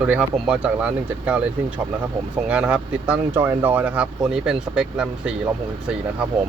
สวัสดีครับ ผมบอยจากร้าน 179 Racing Shop นะครับผม ส่งงานนะครับ ติดตั้งจอ Android นะครับ ตัวนี้เป็นสเปค RAM 4 ROM 64 นะครับผม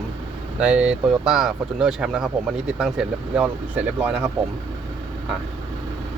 ใน Toyota Fortuner Champ นะครับผมอันนี้ติดตั้งเสร็จเรียบร้อยเสร็จเรียบร้อยนะครับผมอะ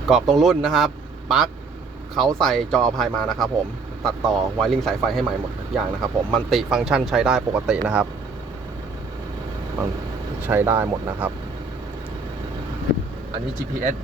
กรอบตรงรุ่นนะครับปลั๊กเขาใส่จอภายมานะครับผม ตัดต่อไวริงสายไฟให้ใหม่หมดทุกอย่างนะครับผมมันติฟังก์ชันใช้ได้ปกตินะครับ มันใช้ได้หมดนะครับ อันนี้ GPS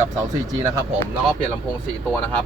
กับเสา 4G นะครับผม แล้วก็เปลี่ยนลำโพง 4 ตัวนะครับ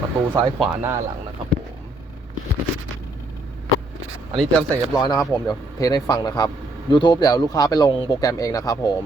ประตูซ้ายขวาหน้าหลังนะครับผม อันนี้เตรียมเสร็จเรียบร้อยนะครับผม เดี๋ยวเทสให้ฟังนะครับ YouTube เดี๋ยวลูกค้าไปลงโปรแกรมเองนะครับผม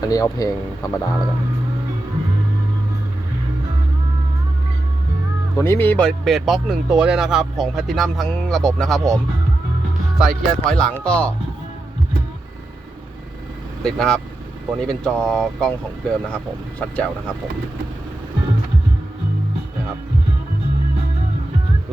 อันนี้เอาเพลงธรรมดาแล้วกัน ตัวนี้มีเบสบ็อกหนึ่งตัวด้วยนะครับ ของแพตินัมทั้งระบบนะครับผม ใส่เกียร์ถอยหลังก็ติดนะครับ ตัวนี้เป็นจอกล้องของเดิมนะครับ ผมชัดแจ๋วนะครับผมนะครับ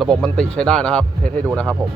ระบบมันติใช้ได้นะครับ เทสให้ดูนะครับผม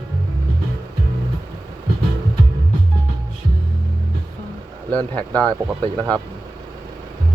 เลื่อนแท็กได้ปกตินะครับ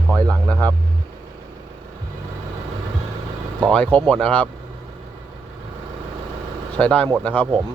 ถอยหลังนะครับ ต่อให้ครบหมดนะครับ ใช้ได้หมดนะครับผม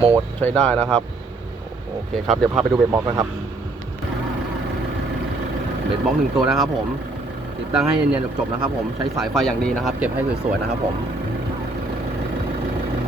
โหมดใช้ได้นะครับโอเคครับเดี๋ยวพาไปดูเบรคบ็อกนะครับเบรคบ็อกหนึ่งตัวนะครับ ผม ติดตั้งให้เนียนๆจบๆนะครับ ผมใช้สายไฟอย่างดีนะครับ เก็บให้สวยๆนะครับ ผม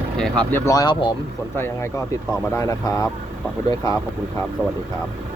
โอเคครับเรียบร้อยครับผม สนใจยังไงก็ติดต่อมาได้นะครับฝากไปด้วยครับขอบคุณครับ สวัสดีครับ